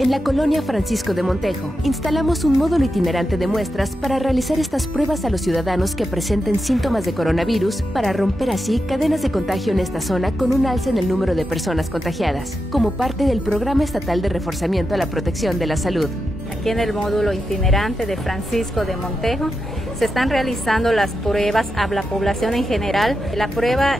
En la colonia Francisco de Montejo, instalamos un módulo itinerante de muestras para realizar estas pruebas a los ciudadanos que presenten síntomas de coronavirus para romper así cadenas de contagio en esta zona con un alza en el número de personas contagiadas, como parte del Programa Estatal de Reforzamiento a la Protección de la Salud. Aquí en el módulo itinerante de Francisco de Montejo se están realizando las pruebas a la población en general. La prueba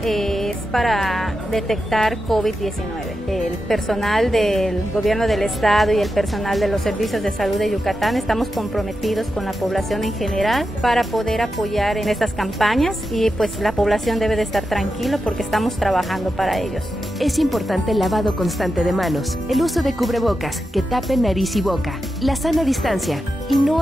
es para detectar COVID-19. El personal del gobierno del estado y el personal de los servicios de salud de Yucatán estamos comprometidos con la población en general para poder apoyar en estas campañas y pues la población debe de estar tranquilo porque estamos trabajando para ellos. Es importante el lavado constante de manos, el uso de cubrebocas que tapen nariz y boca, la sana distancia y no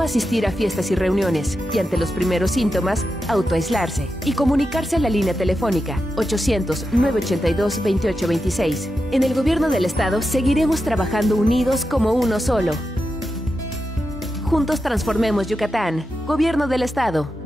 asistir a fiestas y reuniones y ante los primeros síntomas, autoaislarse y comunicarse a la línea telefónica 800-982-2826. En el gobierno del estado seguiremos trabajando unidos como uno solo. Juntos transformemos Yucatán. Gobierno del estado.